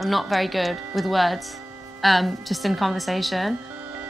I'm not very good with words, um, just in conversation.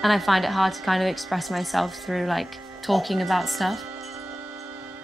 And I find it hard to kind of express myself through like talking about stuff.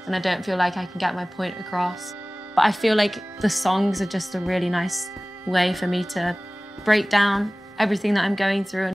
And I don't feel like I can get my point across. But I feel like the songs are just a really nice way for me to break down everything that I'm going through